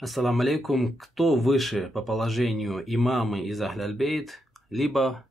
Ассаламу алейкум. Кто выше по положению имамы из Ахляльбейт, либо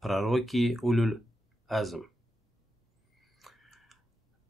пророки Улюль Азм?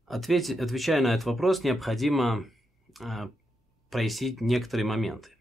Ответь, отвечая на этот вопрос, необходимо э, прояснить некоторые моменты.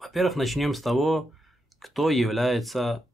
Во-первых, начнем с того, кто является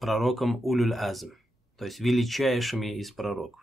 пророком Улюль Азм, то есть величайшими из пророков.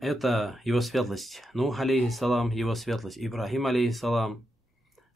Это его светлость Нух, алейхиссалам, его светлость Ибрахим, алейхиссалам,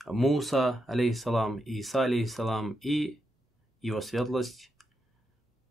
Муса, алейхиссалам, Иса, алейхиссалам и его светлость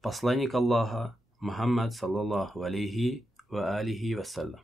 посланник Аллаха Мухаммад, саллаллаху алейхи ва алихи вассалям.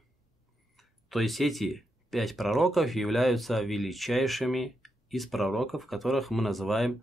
То есть эти пять пророков являются величайшими из пророков, которых мы называем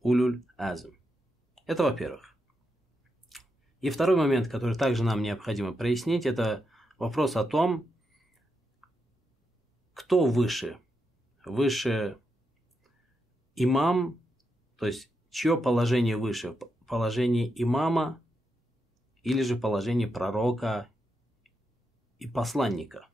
Улюль Азм. Это во-первых. И второй момент, который также нам необходимо прояснить, это вопрос о том, кто выше. Выше имам, то есть чье положение выше? Положение имама или же положение пророка и посланника.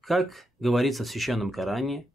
Как говорится в Священном Коране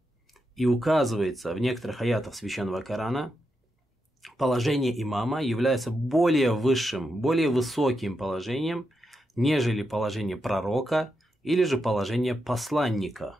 и указывается в некоторых аятах Священного Корана, положение имама является более высшим, более высоким положением – нежели положение пророка или же положение посланника.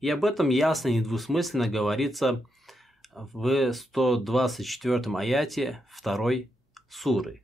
И об этом ясно и недвусмысленно говорится в 124 аяте 2 суры,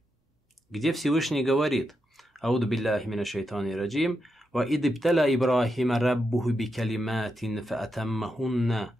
где Всевышний говорит «Ауду билляхи мина шайтани раджим» وإذ ابتلى إبراهيم ربه بكلمات فأتمهن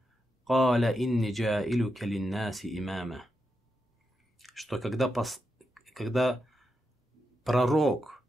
قال إني جائلك للناس إماما что когда, пос... когда пророк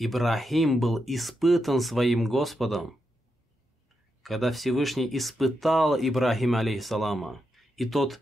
Ибрахим был испытан своим Господом, когда Всевышний испытал Ибрахима, алейхиссалама, и тот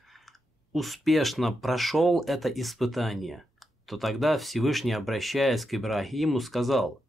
успешно прошел это испытание, то тогда Всевышний, обращаясь к Ибрахиму, сказал,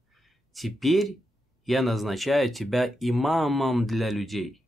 «Теперь я назначаю тебя имамом для людей».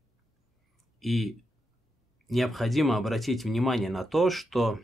И необходимо обратить внимание на то, что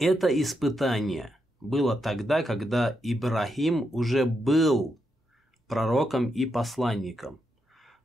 это испытание – было тогда, когда Ибрахим уже был пророком и посланником.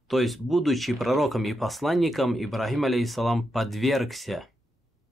То есть, будучи пророком и посланником, Ибрахим, алейхиссалам, подвергся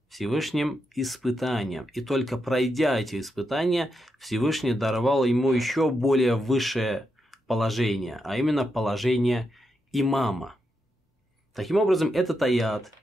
Всевышним испытаниям. И только пройдя эти испытания, Всевышний даровал ему еще более высшее положение, а именно положение имама. Таким образом, этот аят –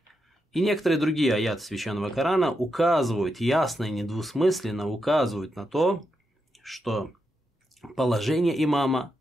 и некоторые другие аяты Священного Корана указывают, ясно и недвусмысленно указывают на то, что положение имама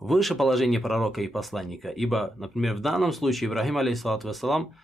выше положения пророка и посланника. Ибо, например, в данном случае Ибрахим, алейхиссалату вассалам,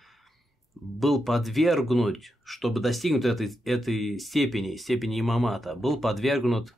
был подвергнут, чтобы достигнуть этой, этой степени, степени имамата, был подвергнут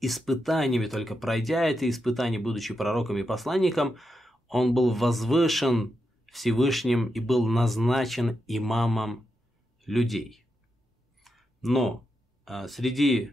испытаниями, только пройдя это испытание, будучи пророком и посланником, он был возвышен Всевышним и был назначен имамом людей. Но а, среди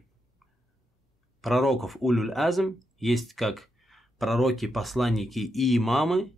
пророков Улюль Азм есть как пророки, посланники и имамы,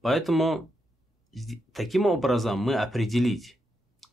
поэтому таким образом мы определить,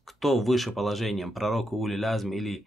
кто выше положением пророка Улюль Азм или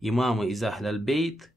имамы из Ахляль-Бейт,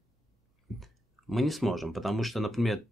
мы не сможем, потому что, например,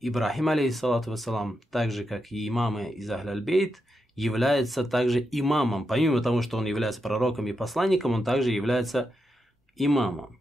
Ибрахим, алейхиссалату вассалам, так же, как и имамы из Ахляльбейт, является также имамом. Помимо того, что он является пророком и посланником, он также является имамом.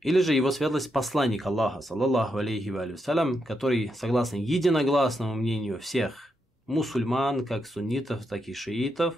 Или же его светлость посланник Аллаха, саллаллаху алейхи вассалям, который, согласно единогласному мнению всех мусульман, как суннитов, так и шиитов,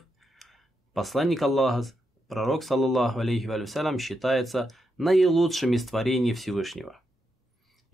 посланник Аллаха, пророк, саллаллаху алейхи вассалям, считается наилучшим из творений Всевышнего –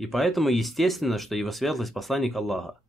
и поэтому естественно, что его светлость посланник Аллаха.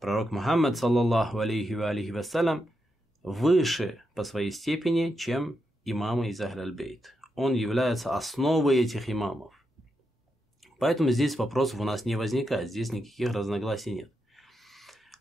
Пророк Мухаммад, саллаллаху алейхи ва алейхи вассалям, выше по своей степени, чем имамы из Ахляльбейт. Он является основой этих имамов. Поэтому здесь вопросов у нас не возникает, здесь никаких разногласий нет.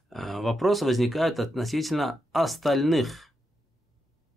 А, вопросы возникают относительно остальных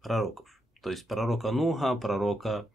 пророков. То есть пророка Нуха, пророка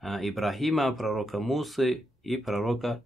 а, Ибрахима, пророка Мусы и пророка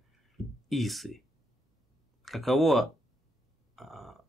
Исы. Каково а,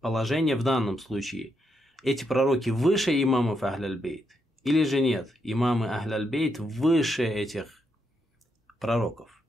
положение в данном случае? Эти пророки выше имамов Ахляльбейт или же нет? Имамы Ахляльбейт выше этих пророков.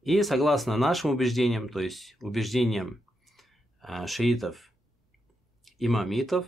И согласно нашим убеждениям, то есть убеждениям э, шиитов, имамитов,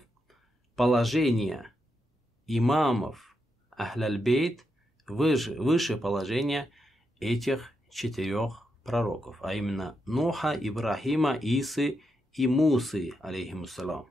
положение имамов Ахляльбейт выше, выше положения этих четырех пророков, а именно Нуха, Ибрахима, Исы и Мусы, алейхимуссалам.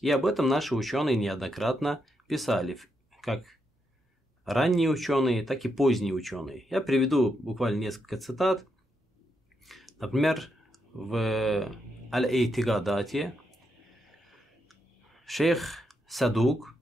И об этом наши ученые неоднократно писали, как ранние ученые, так и поздние ученые. Я приведу буквально несколько цитат. Например, в Аль-Эйтигадате шейх Садук,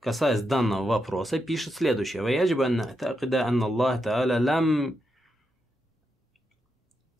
касаясь данного вопроса, пишет следующее. ويجب أن نعتقد أن الله تعالى لم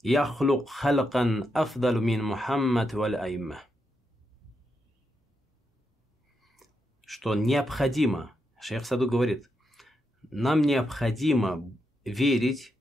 يخلق خلقا أفضل من محمد والأئمة. Что необходимо Шейх Саду говорит, нам необходимо верить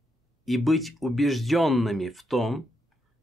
и быть убежденными в том,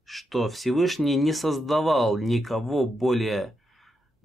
что Всевышний не создавал никого более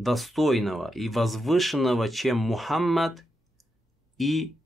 достойного и возвышенного, чем Мухаммад и,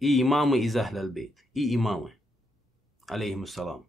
и имамы из Ахляльбейт, и имамы, алейхиссалам.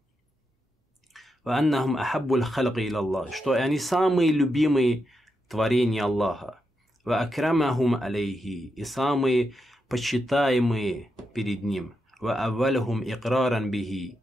Что они самые любимые творения Аллаха. И самые почитаемые перед Ним.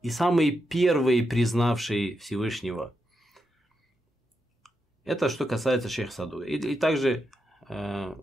И самые первые признавшие Всевышнего. Это что касается шейх Саду. И, и также э,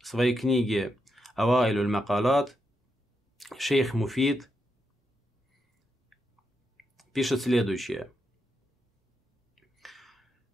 в своей книге Авайлюль Макалат шейх Муфид пишет следующее –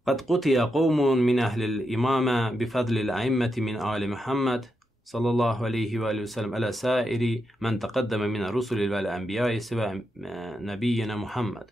قد قتي قوم من أهل الإمامة بفضل الأئمة من آل محمد صلى الله عليه وآله وسلم على سائر من تقدم من الرسل والأنبياء سوى نبينا محمد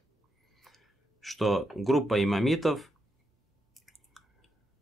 что группа имамитов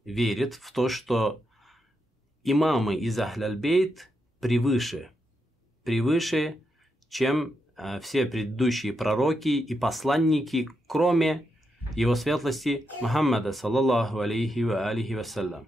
верит в то, что имамы из Ахляльбейт превыше, превыше, чем все предыдущие пророки и посланники, кроме его светлости Мухаммада, саллаллаху алейхи ва алихи вассалям.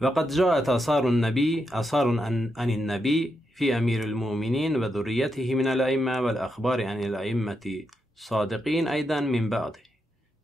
وقد جاءت آثار النبي آثار عن النبي في أمير المؤمنين وذريته من الأئمة والأخبار عن الأئمة صادقين أيضا من بعده.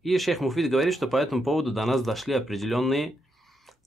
И шейх Муфид говорит, что по этому поводу до нас дошли определенные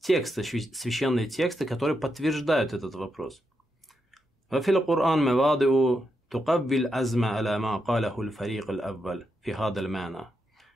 тексты, священные тексты, которые подтверждают этот вопрос. وفي القرآن مواضع تقبل أزمة على ما قاله الفريق الأول في هذا المعنى.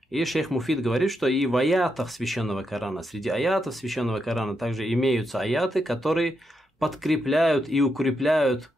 И шейх Муфид говорит, что и в аятах священного Корана, среди аятов священного Корана также имеются аяты, которые подкрепляют и укрепляют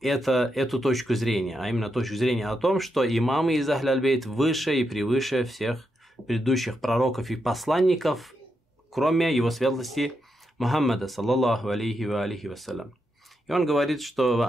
это, эту точку зрения, а именно точку зрения о том, что имамы из Ахляльбейт выше и превыше всех предыдущих пророков и посланников, кроме его светлости Мухаммада, саллаллаху алейхи ва алейхи вассалям. И он говорит, что.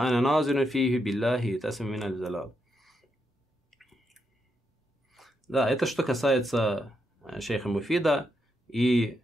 Да, это что касается э, шейха Муфида и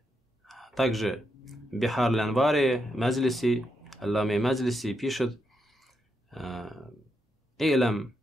также Бихар Лянвари, Мазлиси, Аллами Мазлиси пишет «Илам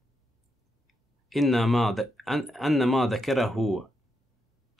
инна ма анна ма дакараху»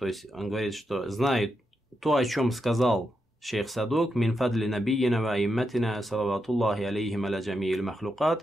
то есть он говорит, что знает то, о чем сказал شيخ صدوق من فضل نبينا وأئمتنا صلوات الله عليهم على جميع المخلوقات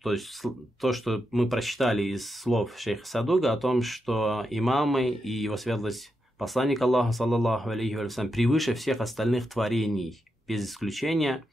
то есть то, что мы прочитали из слов шейха Садуга о том, что имамы и его светлость посланник Аллаха, саллаллаху алейхи вассалям, превыше всех остальных творений, без исключения.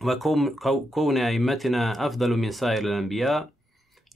Вакоуне айматина афдалу мин сайр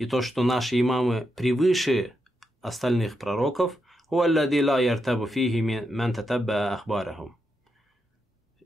и то, что наши имамы превыше остальных пророков,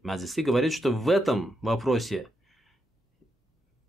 Мазиси говорит, что в этом вопросе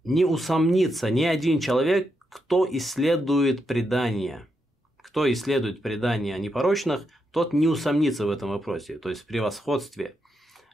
не усомнится ни один человек, кто исследует предания. Кто исследует предания непорочных, тот не усомнится в этом вопросе, то есть в превосходстве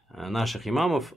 наших имамов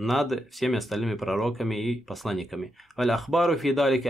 над всеми остальными пророками и посланниками. Аль-Ахбару фидалик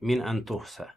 мин антухса.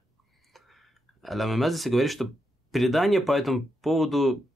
Алама Мазиси говорит, что преданий по этому поводу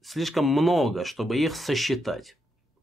слишком много, чтобы их сосчитать.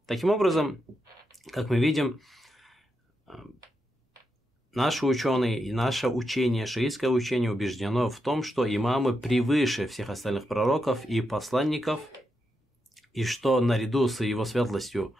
Таким образом, как мы видим, э, наши ученые и наше учение, шиитское учение убеждено в том, что имамы превыше всех остальных пророков и посланников, и что наряду с его светлостью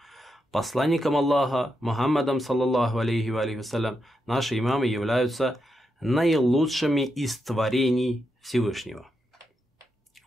посланником Аллаха, Мухаммадом, саллаллаху алейхи ва вассалям, наши имамы являются наилучшими из творений Всевышнего.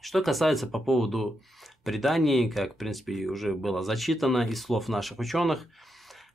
Что касается по поводу преданий, как, в принципе, уже было зачитано из слов наших ученых,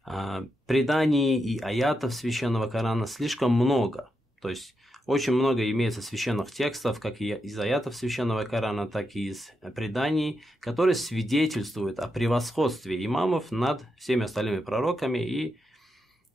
а, преданий и аятов священного Корана слишком много. То есть очень много имеется священных текстов, как и из аятов священного Корана, так и из преданий, которые свидетельствуют о превосходстве имамов над всеми остальными пророками и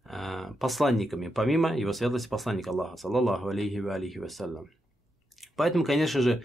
э, посланниками, помимо его светлости посланника Аллаха, саллаллаху алейхи ва алейхи вассалям. Поэтому, конечно же,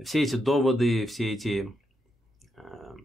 все эти доводы, все эти э,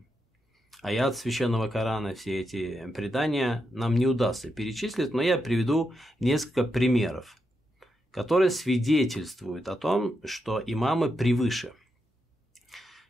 аят священного Корана, все эти предания нам не удастся перечислить, но я приведу несколько примеров которые свидетельствуют о том, что имамы превыше.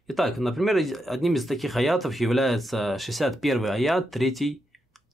Итак, например, одним из таких аятов является 61 аят 3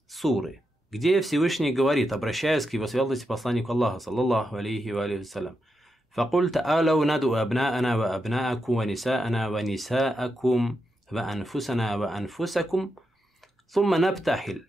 суры, где Всевышний говорит, обращаясь к его светлости посланнику Аллаха, саллаллаху алейхи ва алейхи فقل تعالوا ندعو أبناءنا وأبناءكم ونساءنا ونساءكم وأنفسنا وأنفسكم ثم نبتحل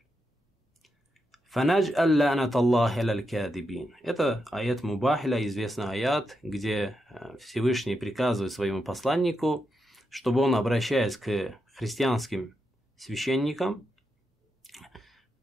Фанадж алланат Аллах аль-кадибин. Это аят Мубахиля, известный аят, где э, Всевышний приказывает своему посланнику, чтобы он, обращаясь к христианским священникам,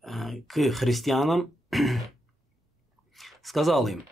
э, к христианам, сказал им,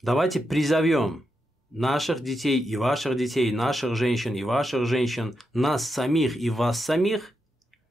давайте призовем наших детей и ваших детей, наших женщин и ваших женщин, нас самих и вас самих,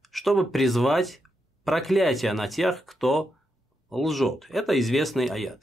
чтобы призвать проклятие на тех, кто лжет. Это известный аят.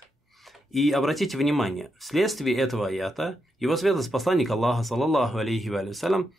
И обратите внимание, вследствие этого аята его светлость посланник Аллаха, саллаллаху алейхи вассалям,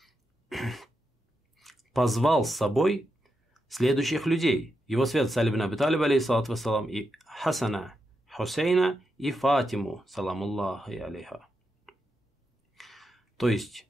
позвал с собой следующих людей. Его светлость Али бин Абиталиб, алейхиссалату вассалам, и Хасана, Хусейна и Фатиму, саламуллахи алейха. То есть,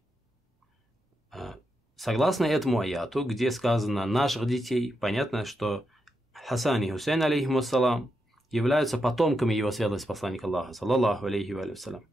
э, Согласно этому аяту, где сказано «наших детей», понятно, что Хасан и Хусейн, алейхимуссалам, являются потомками его светлости посланника Аллаха, саллаллаху алейхи вассалям.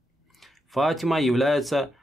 Фатима является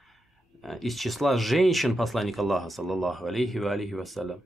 э, из числа женщин посланника Аллаха, саллаллаху алейхи алейхи вассалям.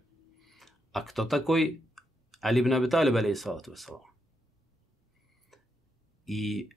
А кто такой Али ибн Аби Талиб, алейхиссалату вассалам? И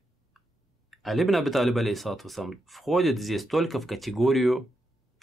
Али ибн Аби Талиб, алейхиссалату вассалам, входит здесь только в категорию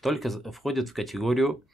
только входит в категорию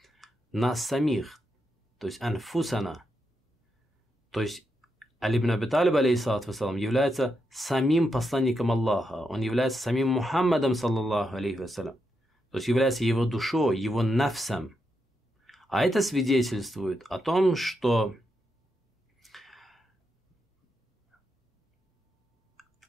нас самих, то есть анфусана. То есть Али ибн Аби Талиб, вассалам, является самим посланником Аллаха, он является самим Мухаммадом, саллаллаху алейхи вассалям. То есть является его душой, его нафсом. А это свидетельствует о том, что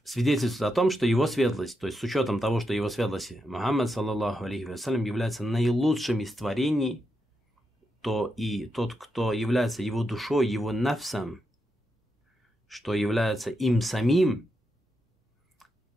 свидетельствует о том, что его светлость, то есть с учетом того, что его светлость Мухаммад, саллаллаху алейхи вассалям, является наилучшим из творений, то и тот, кто является его душой, его нафсом, что является им самим,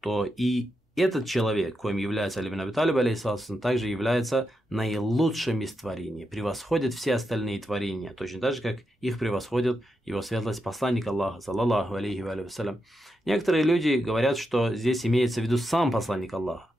то и этот человек, коим является Али бин Аби Талиб, также является наилучшим из творений, превосходит все остальные творения, точно так же, как их превосходит его светлость посланник Аллаха, саллаллаху алейхи вассалям. Некоторые люди говорят, что здесь имеется в виду сам посланник Аллаха.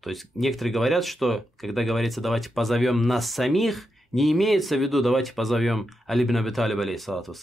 То есть некоторые говорят, что когда говорится «давайте позовем нас самих», не имеется в виду «давайте позовем Али бин Аби Талиб, алейхиссалату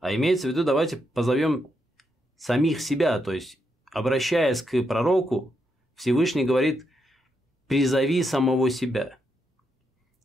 а имеется в виду «давайте позовем самих себя», то есть обращаясь к пророку, Всевышний говорит, призови самого себя.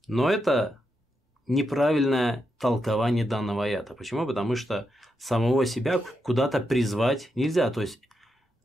Но это неправильное толкование данного аята. Почему? Потому что самого себя куда-то призвать нельзя. То есть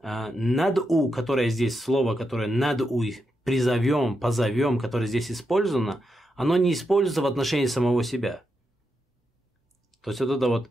э, наду, которое здесь слово, которое наду, призовем, позовем, которое здесь использовано, оно не используется в отношении самого себя. То есть вот это вот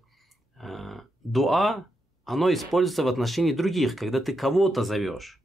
э, дуа, оно используется в отношении других, когда ты кого-то зовешь.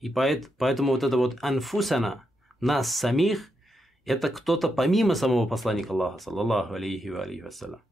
И поэтому вот это вот анфусана, нас самих, это кто-то помимо самого посланника Аллаха, саллаллаху алейхи ва алейхи вассалям.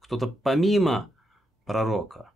Кто-то помимо пророка.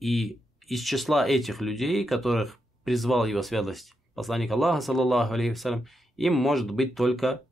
И из числа этих людей, которых призвал его святость посланник Аллаха, саллаллаху алейхи вассалям, им может быть только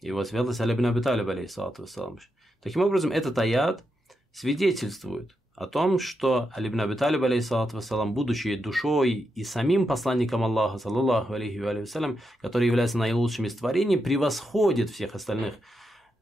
его святость Али ибн Аби Талиб, алейхиссалату вассалам. Таким образом, этот аят свидетельствует о том, что Али ибн Аби Талиб, вассалам, будучи душой и самим посланником Аллаха, саллаллаху алейхи вассалям, который является наилучшим из творений, превосходит всех остальных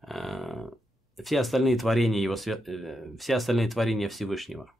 э, все остальные творения его, э, все остальные творения Всевышнего.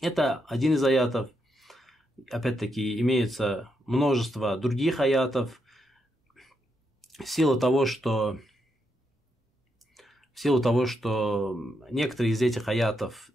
Это один из аятов. Опять-таки, имеется множество других аятов. В силу того, что в силу того, что некоторые из этих аятов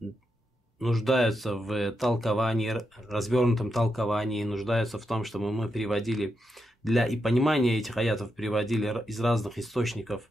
нуждаются в толковании, развернутом толковании, нуждаются в том, чтобы мы переводили для и понимания этих аятов переводили из разных источников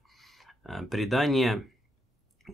э, предания,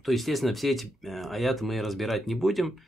то, естественно, все эти э, аяты мы разбирать не будем.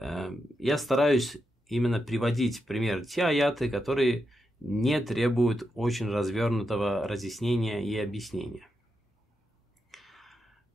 Э, я стараюсь именно приводить пример те аяты, которые не требуют очень развернутого разъяснения и объяснения.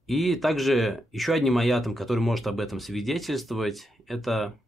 И также еще одним аятом, который может об этом свидетельствовать, это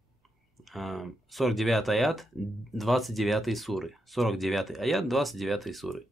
49 а, аят 29 суры. 49 аят 29 суры.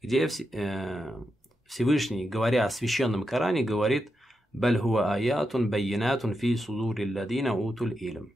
Где э, Всевышний, говоря о священном Коране, говорит «Бальхуа аятун байянатун фи судури ладина утул илм»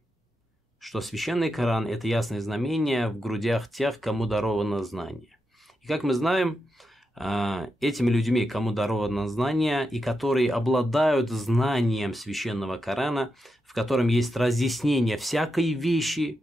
что священный Коран – это ясное знамение в грудях тех, кому даровано знание. И как мы знаем, этими людьми, кому даровано знание, и которые обладают знанием священного Корана, в котором есть разъяснение всякой вещи,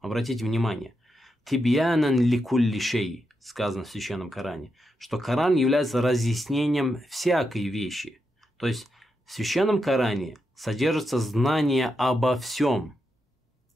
обратите внимание, «Тибьянан ликулли шей», сказано в священном Коране, что Коран является разъяснением всякой вещи. То есть в священном Коране содержится знание обо всем –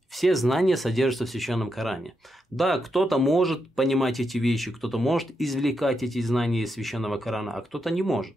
все знания содержатся в Священном Коране. Да, кто-то может понимать эти вещи, кто-то может извлекать эти знания из Священного Корана, а кто-то не может.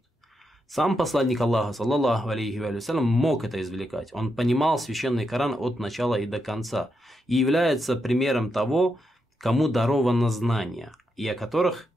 Сам посланник Аллаха, саллаллаху алейхи вассалям, мог это извлекать. Он понимал Священный Коран от начала и до конца. И является примером того, кому даровано знание, и о которых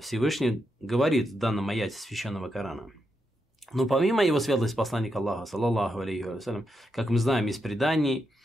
Всевышний говорит в данном аяте Священного Корана. Но помимо его светлости посланника Аллаха, саллаллаху алейхи вассалям, как мы знаем из преданий, а,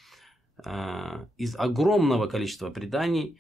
из огромного количества преданий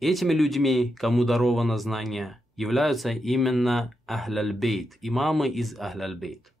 этими людьми, кому даровано знание, являются именно Ахляльбейт, имамы из Ахляльбейт.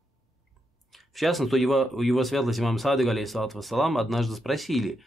В частности, его, его светлость имам Садыг, алейхиссалату вассалам, однажды спросили,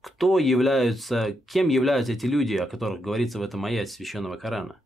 кто являются, кем являются эти люди, о которых говорится в этом аяте священного Корана,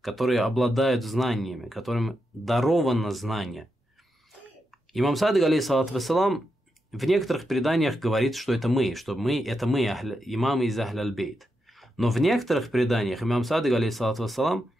которые обладают знаниями, которым даровано знание. Имам Садыг, алейхиссалату вассалам, в некоторых преданиях говорит, что это мы, что мы, это мы, ахля, имамы из Ахляльбейт. Но в некоторых преданиях имам Садыг, алейхиссалату вассалам,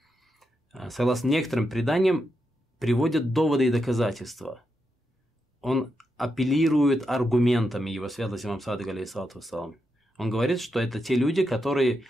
э, согласно некоторым преданиям, приводит доводы и доказательства. Он апеллирует аргументами его святости имам Садыг, алейхиссалату вассалам. Он говорит, что это те люди, которые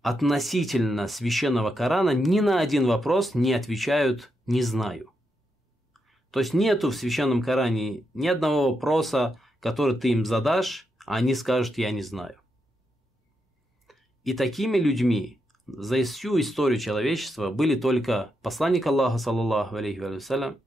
относительно священного Корана ни на один вопрос не отвечают «не знаю». То есть нету в священном Коране ни одного вопроса, который ты им задашь, а они скажут «я не знаю». И такими людьми за всю историю человечества были только посланник Аллаха, саллаллаху алейхи вассалям,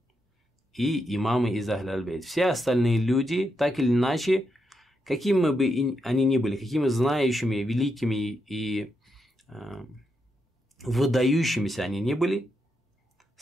и имамы из Ахляльбейт. Все остальные люди, так или иначе, какими бы они ни были, какими знающими, великими и э, выдающимися они ни были,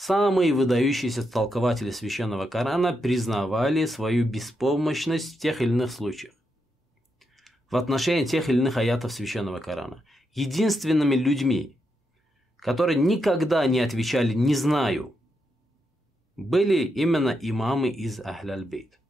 Самые выдающиеся толкователи священного Корана признавали свою беспомощность в тех или иных случаях в отношении тех или иных аятов священного Корана. Единственными людьми, которые никогда не отвечали «не знаю», были именно имамы из Ахляльбейт.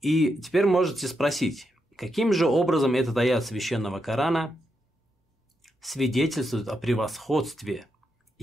И теперь можете спросить, каким же образом этот аят священного Корана свидетельствует о превосходстве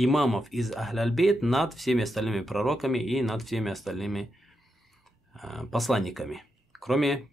имамов из Ахляльбейт над всеми остальными пророками и над всеми остальными э, посланниками, кроме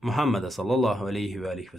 Мухаммада, саллаллаху алейхи ва алейхи.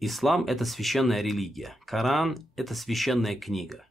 Ислам – это священная религия. Коран – это священная книга.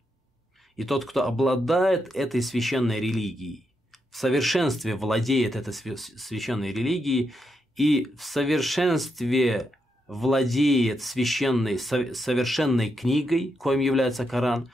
И тот, кто обладает этой священной религией, в совершенстве владеет этой священной религией и в совершенстве владеет священной, совершенной книгой, коим является Коран,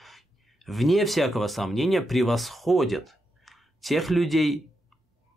вне всякого сомнения превосходит тех людей,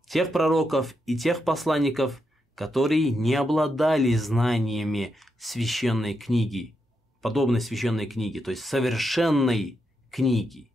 тех пророков и тех посланников, которые не обладали знаниями священной книги, подобной священной книги, то есть совершенной книги.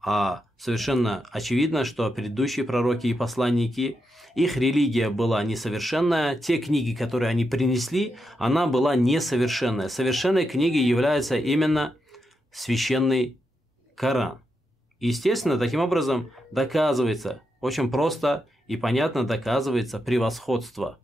А совершенно очевидно, что предыдущие пророки и посланники их религия была несовершенная, те книги, которые они принесли, она была несовершенная. Совершенной книгой является именно священный Коран. Естественно, таким образом доказывается, очень просто и понятно доказывается превосходство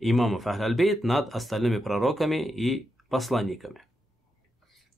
имамов Ахляльбейт над остальными пророками и посланниками.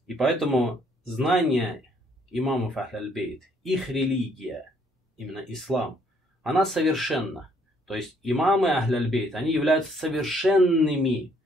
И поэтому знание имамов Ахляльбейт, их религия, именно ислам, она совершенна. То есть имамы Ахляльбейт, они являются совершенными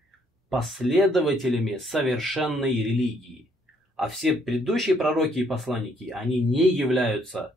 последователями совершенной религии. А все предыдущие пророки и посланники, они не являются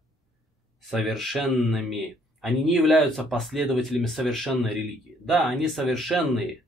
совершенными, они не являются последователями совершенной религии. Да, они совершенные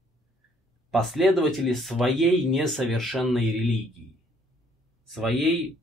последователи своей несовершенной религии. Своей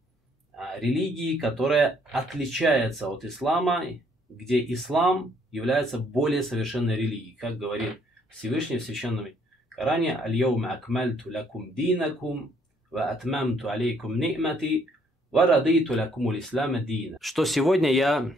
а, религии, которая отличается от ислама, где ислам является более совершенной религией, как говорит Всевышний в Священном Коране «Аль-Яума акмальту лакум динакум ва атмамту алейкум ни'мати ва радиту лакум ислама дина». Что сегодня я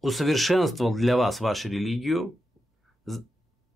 усовершенствовал для вас вашу религию,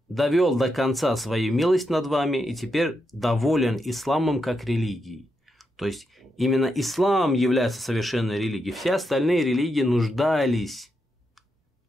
довел до конца свою милость над вами и теперь доволен исламом как религией. То есть именно ислам является совершенной религией. Все остальные религии нуждались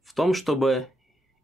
в том, чтобы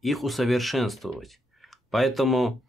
их усовершенствовать. Поэтому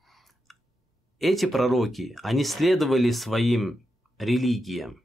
эти пророки, они следовали своим религиям.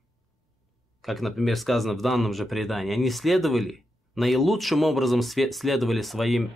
Как, например, сказано в данном же предании, они следовали, наилучшим образом следовали своим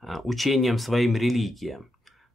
а, учениям, своим религиям.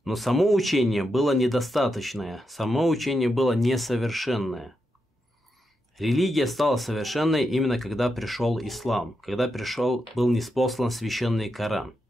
Но само учение было недостаточное, само учение было несовершенное. Религия стала совершенной именно когда пришел ислам, когда пришел, был неспослан священный Коран –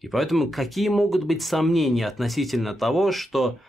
и поэтому какие могут быть сомнения относительно того, что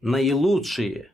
наилучшие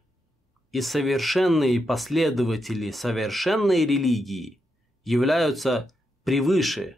и совершенные последователи совершенной религии являются превыше,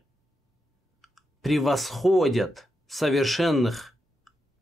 превосходят совершенных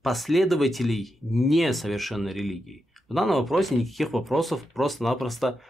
последователей несовершенной религии. В данном вопросе никаких вопросов просто-напросто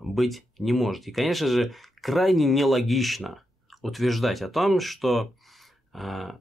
быть не может. И, конечно же, крайне нелогично утверждать о том, что а,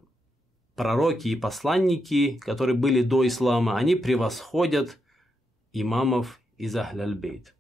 пророки и посланники, которые были до ислама, они превосходят имамов из Ахляльбейт.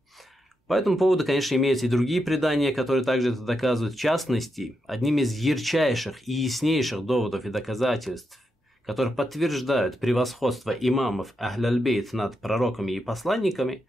По этому поводу, конечно, имеются и другие предания, которые также это доказывают. В частности, одним из ярчайших и яснейших доводов и доказательств, которые подтверждают превосходство имамов Ахляльбейт над пророками и посланниками,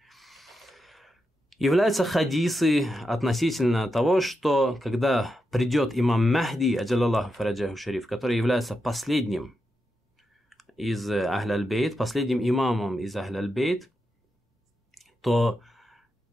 являются хадисы относительно того, что когда придет имам Махди, аджалаллаху фараджаху шариф, который является последним из Ахляльбейт, последним имамом из Ахляльбейт, то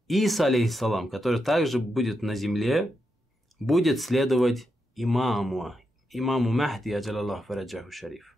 Иса, алейхиссалам, который также будет на земле, будет следовать имаму, имаму Махди, аджалаллаху фараджаху шариф.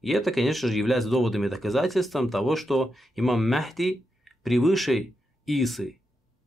И это, конечно же, является доводом и доказательством того, что имам Махди превыше Исы,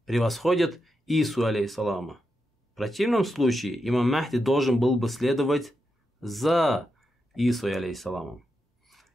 превосходит Ису, алейхиссалама. В противном случае имам Махди должен был бы следовать за Ису, алейхиссаламом.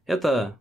Это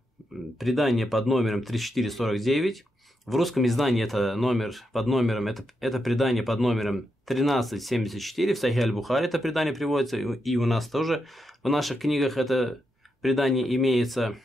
предание под номером 3449. В русском издании это номер под номером, это, это предание под номером 1374. В Сахи Аль-Бухари это предание приводится, и у нас тоже в наших книгах это предание имеется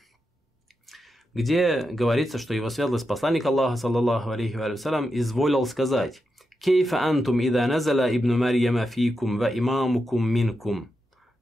где говорится, что его светлость посланник Аллаха, саллаллаху алейхи ва салям, изволил сказать «Кейфа антум ида назала ибн Марьяма фикум ва имамукум минкум».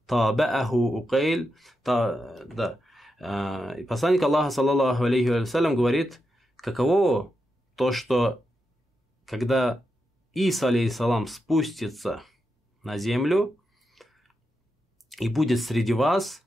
Табааху укейл. Та, да. А, и посланник Аллаха, саллаллаху алейхи ва салям, говорит, каково то, что когда Иса, алейхиссалам, спустится на землю и будет среди вас,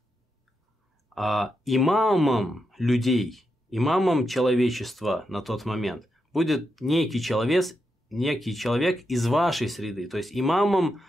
а имамом людей, имамом человечества на тот момент будет некий человек, некий человек из вашей среды. То есть имамом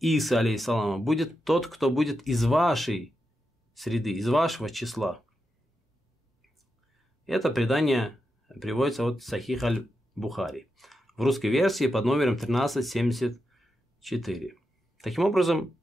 Иса, алейхиссалама, будет тот, кто будет из вашей среды, из вашего числа. Это предание приводится от Сахих аль-Бухари в русской версии под номером 1374. Таким образом,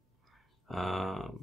а,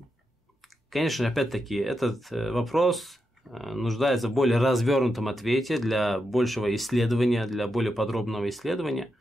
Конечно, опять-таки, этот э, вопрос э, нуждается в более развернутом ответе для большего исследования, для более подробного исследования.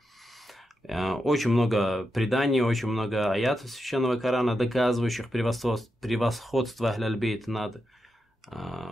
Э, очень много преданий, очень много аятов Священного Корана, доказывающих превосходство Ахляльбейт над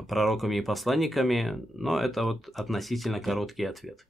пророками и посланниками, но это вот относительно короткий ответ.